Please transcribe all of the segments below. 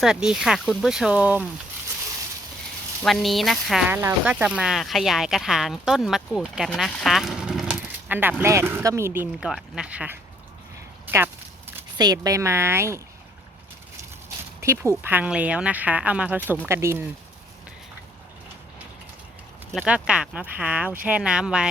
สวัสดีค่ะคุณผู้ชม วันนี้นะคะเราก็จะมาขยายกระถางต้นมะกรูดกันนะคะ อันดับแรกก็มีดินก่อนนะคะ กับเศษใบไม้ ที่ผุพังแล้วนะคะ เอามาผสมกับดิน แล้วก็กากมะพร้าวแช่น้ำไว้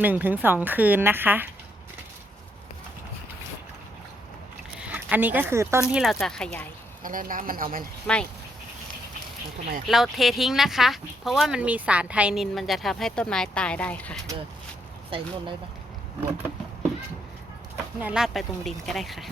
หนึ่งถึงสองคืนนะคะ อันนี้ก็คือต้นที่เราจะขยาย แล้วน้ำมันเอาไหมไม่มันทำไมอะเราเททิ้งนะคะ เพราะว่ามันมีสารไทนินมันจะทำให้ต้นไม้ตายได้ค่ะเออใส่นุ่นได้ปะหมดแม่ลาดไปตรงดินก็ได้ค่ะ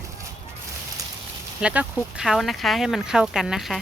แล้วก็คลุกเคล้านะคะให้มันเข้ากันนะคะ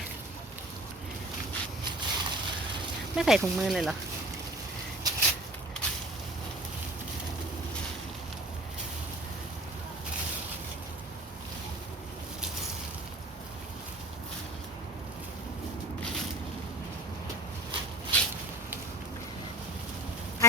ไม่ใส่ถุงมือเลยเหรอ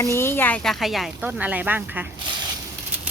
อันนี้ยายจะขยายต้นอะไรบ้างคะ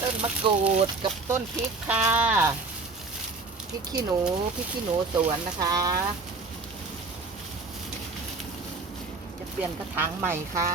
ต้นมะกรูดกับต้นพริกค่ะพริกขี้หนูพริกขี้หนูสวนนะคะ จะเปลี่ยนกระถางใหม่ค่ะ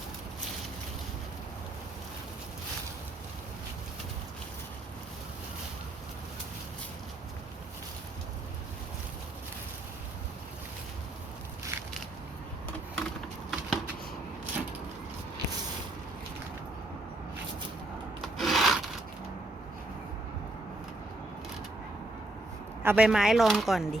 เอาใบไม้ลองก่อนดิ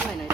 ช่วยหน่อย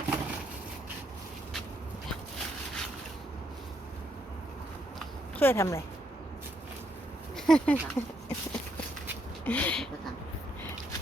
ช่วยทำอะไรกระถาง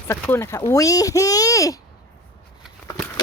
สักครู่นะคะ อุ้ย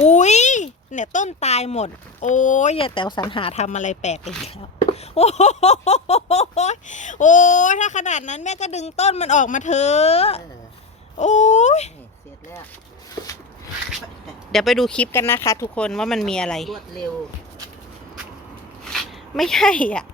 อุ้ยเนี่ยต้นตายหมด โอ้ยอย่าแต่สรรหาทำอะไรแปลกอีกแล้วโอ้โหโอ้ยถ้าขนาดนั้นแม่ก็ดึงต้นมันออกมาเถอะเออโอ้ยนี่เสร็จแล้วเดี๋ยวไปดูคลิปกันนะคะ ทุกคนว่ามันมีอะไรรวดเร็ว ไม่ใช่อะ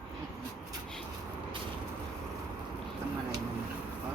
ทำอะไรมันอ๋อ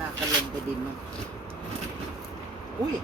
ลากกระลงไปดินมัน อุ้ย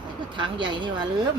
ใส่กระถางใหญ่นี่หว่าลืม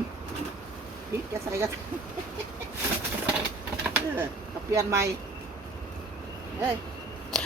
พริกจะใส่กระถางเออเอาเปลี่ยนใหม่เฮ้ย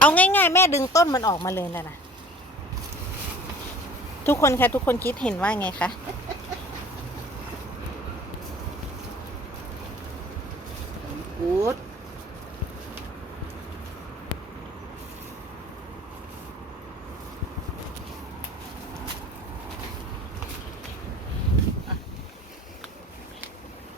เอาง่ายๆ แม่ดึงต้นมันออกมาเลยแล้วนะทุกคนคะทุกคนคิดเห็นว่าไงคะกูด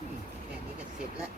อืมแค่นี้ก็เสร็จแล้ว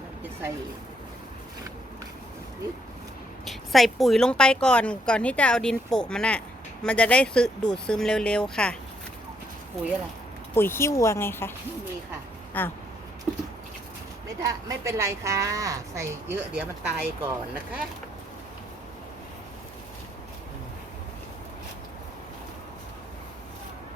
แล้วจะใส่นี่ ใส่ปุ๋ยลงไปก่อน ก่อนที่จะเอาดินโปะมันอะมันจะได้ซึดูดซึมเร็วๆค่ะ ปุ๋ยอะไรปุ๋ยขี้วัวไงคะไม่มีค่ะ อ้าวไม่ได้ไม่เป็นไรค่ะ ใส่เยอะเดี๋ยวมันตายก่อนนะคะ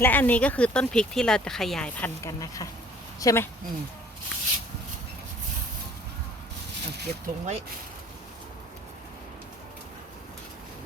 และอันนี้ก็คือต้นพริกที่เราจะขยายพันธุ์กันนะคะ ใช่ไหมอืมเอาเก็บถุงไว้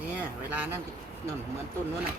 เนี่ย เวลานั่นนั่นเหมือนต้นนู้นน่ะ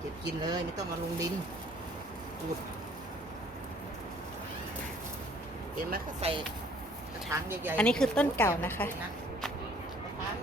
เก็บกินเลยไม่ต้องเอาลงดินปูดเห็นไหมเขาใส่กระถางใหญ่ๆอันนี้คือต้นเก่านะคะ กระถาง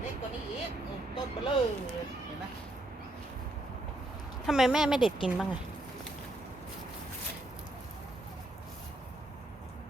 เล็กกว่านี้อีกอืมต้นเบลอเลยเห็นไหมทำไมแม่ไม่เด็ดกินบ้างอะ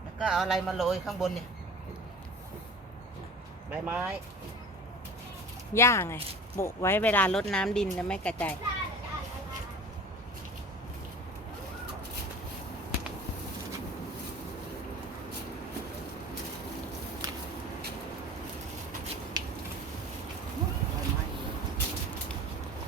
แล้วก็เอาอะไรมาโรยข้างบนเนี่ยใบไม้ หญ้าไงโบะไว้เวลารดน้ำดินแล้วไม่กระจาย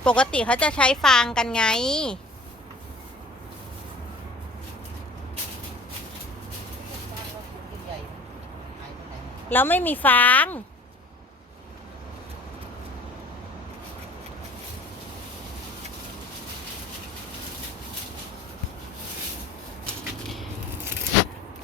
ปกติเขาจะใช้ฟางกันไง แล้วไม่มีฟาง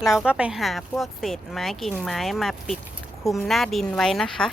เราก็ไปหาพวกเศษไม้กิ่งไม้มาปิดคุมหน้าดินไว้นะคะ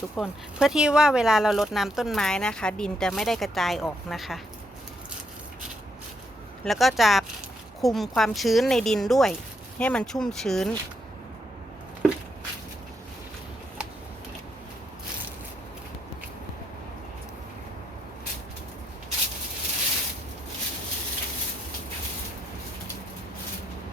ทุกคนเพื่อที่ว่าเวลาเราลดน้ำต้นไม้นะคะ ดินจะไม่ได้กระจายออกนะคะ แล้วก็จะคุมความชื้นในดินด้วย ให้มันชุ่มชื้น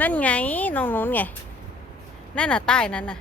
นั่นไงน้องนู้นไง นั่นน่ะใต้นั้นน่ะ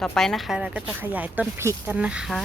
ต่อไปนะคะเราก็จะขยายต้นพริกกันนะคะ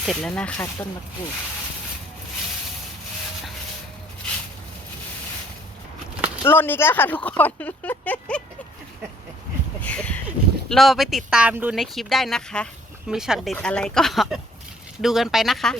เสร็จแล้วนะคะต้นมะกรูดล่นอีกแล้วค่ะทุกคน รอไปติดตามดูในคลิปได้นะคะ มีช็อตเด็ดอะไรก็ ดูกันไปนะคะ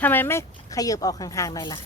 ทำไมไม่ขยับออกห่างๆหน่อยล่ะ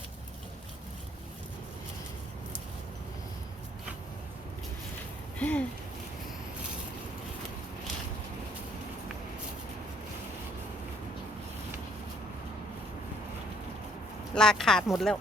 ลากขาดหมดแล้ว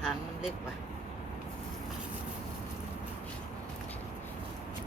ทางมันเล็กว่ะ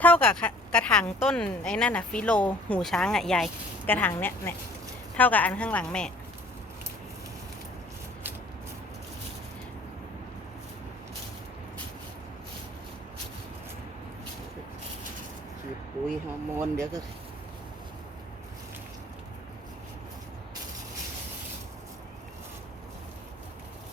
เท่ากับกระถางต้นไอ้นั่นนะฟิโลหูช้างอะใหญ่กระถางเนี้ยเนี่ยเท่ากับอันข้างหลังแม่ ฉีดปุ๋ยฮอร์โมนเดี๋ยวก็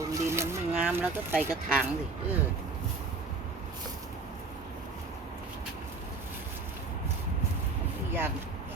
ลงดินมันไม่งามแล้วก็ใส่กระถางดิเอออยาก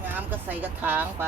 งามก็ใส่กระถางไป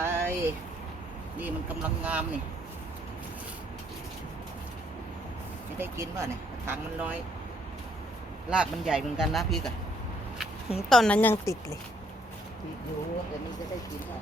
นี่มันกำลังงามนี่ไม่ได้กินป่ะเนี่ยกระถางมันน้อยรากมันใหญ่เหมือนกันนะพี่กะตอนนั้นยังติดเลยพี่รู้แต่นี่จะได้กินป่ะ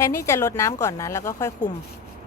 ทนที่จะลดน้ำก่อนนะแล้วก็ค่อยคุม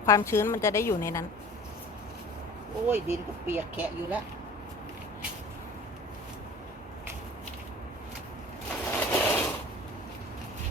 ความชื้นมันจะได้อยู่ในนั้น โอ้ย ดินก็เปียกแฉะอยู่แล้ว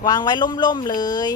วางไว้ล่มๆเลย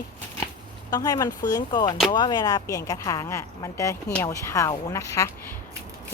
ต้องให้มันฟื้นก่อน เพราะว่าเวลาเปลี่ยนกระถางอะ่ะ มันจะเหี่ยวเฉานะคะ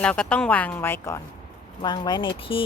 เราก็ต้องวางไว้ก่อน วางไว้ในที่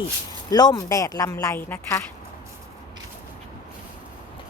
ล่มแดดลำไรนะคะ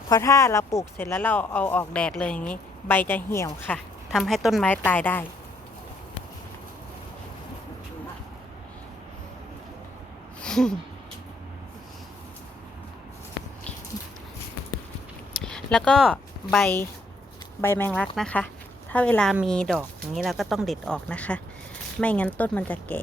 เพราะถ้าเราปลูกเสร็จแล้วเราเอาออกแดดเลยอย่างนี้ ใบจะเหี่ยวค่ะทำให้ต้นไม้ตายได้ แล้วก็ใบใบแมงลักนะคะ ถ้าเวลามีดอกอย่างนี้เราก็ต้องเด็ดออกนะคะ ไม่งั้นต้นมันจะแก่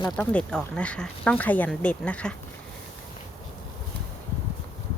เราต้องเด็ดออกนะคะ ต้องขยันเด็ดนะคะ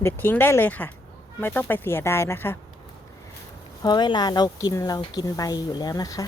เด็ดทิ้งได้เลยค่ะ ไม่ต้องไปเสียดายนะคะ เพราะเวลาเรากินเรากินใบอยู่แล้วนะคะ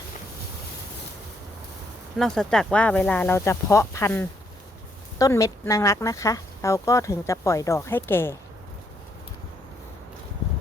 นอกจากว่าเวลาเราจะเพาะพันธุ์ต้นเม็ดนางรักนะคะ เราก็ถึงจะปล่อยดอกให้แก่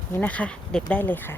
นี่นะคะ เด็ดได้เลยค่ะ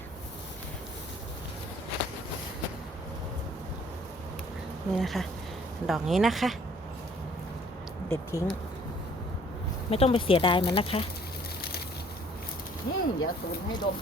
นี่นะคะ ดอกนี้นะคะ เด็ดทิ้ง ไม่ต้องไปเสียดายมันนะคะ อืมอย่าสูนให้ดม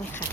นี่ค่ะ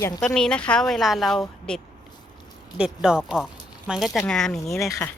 อย่างต้นนี้นะคะ เวลาเราเด็ดเด็ดดอกออก มันก็จะงามอย่างนี้เลยค่ะ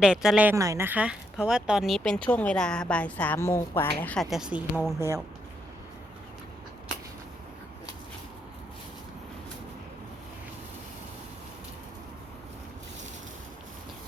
แดดจะแรงหน่อยนะคะ เพราะว่าตอนนี้เป็นช่วงเวลาบ่ายสามโมงกว่าแล้วค่ะ จะสี่โมงแล้ว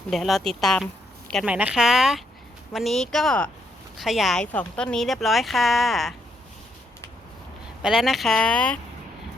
เดี๋ยวเราติดตามกันใหม่นะคะ วันนี้ก็ขยายสองต้นนี้เรียบร้อยค่ะ ไปแล้วนะคะ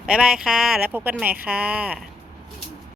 บ๊ายบายค่ะ แล้วพบกันใหม่ค่ะ